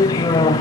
No,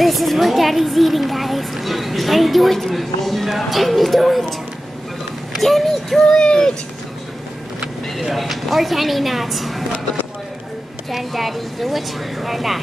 This is what Daddy's eating, guys. Can he do it? Can he do it? Can he do it? Or can he not? Can Daddy do it or not?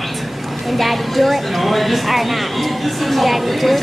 Can Daddy do it or not? Can Daddy do it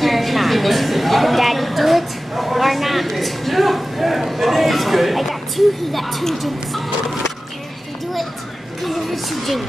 or not? Can Daddy do it or not? I got two. He got two jinx. Can he do it? He has two jinx.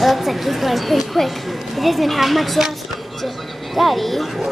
It looks like he's going pretty quick. He doesn't have much left. Just, Daddy,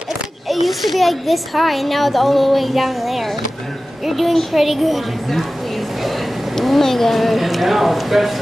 it's like, it used to be like this high, and now it's all the way down there. You're doing pretty good. Oh my god.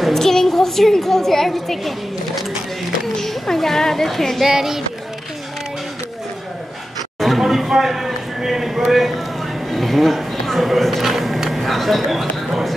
It's getting closer and closer every second. Oh my god, can Daddy do it? Can Daddy do it? Twenty-five minutes remaining, buddy. Mm-hmm.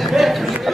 Okay!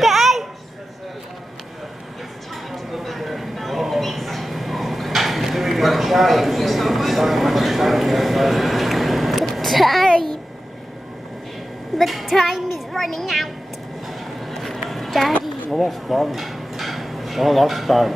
Time. The time is running out. Daddy. Almost done. Oh, that's done.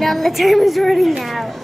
No, the time is running out.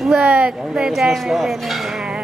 Look, the time is running out.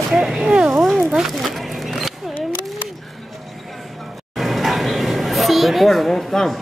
I like it. Almost done.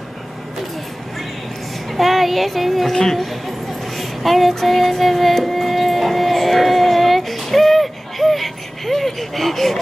Ah, yes, yes, yes, yes, yes.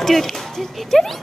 Dude, dude, Daddy.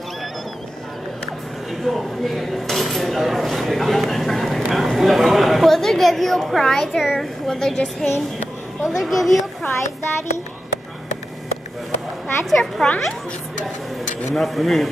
Will they give you a prize or will they just hang? Will they give you a prize, Daddy? That's your prize? Enough for me.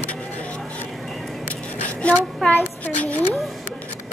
No prize for me?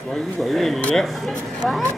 Well, you got it yet. What?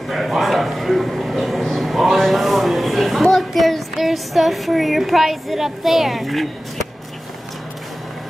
Look, there's there's stuff for your prize it up there.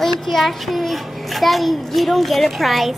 Wait, you actually, Daddy, you don't get a prize.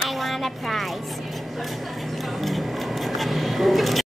I want a prize.